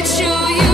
could show you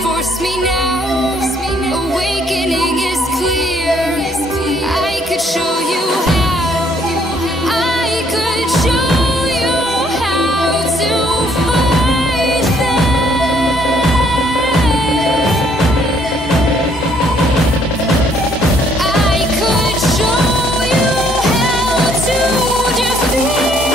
force me now. Awakening is clear. I could show you.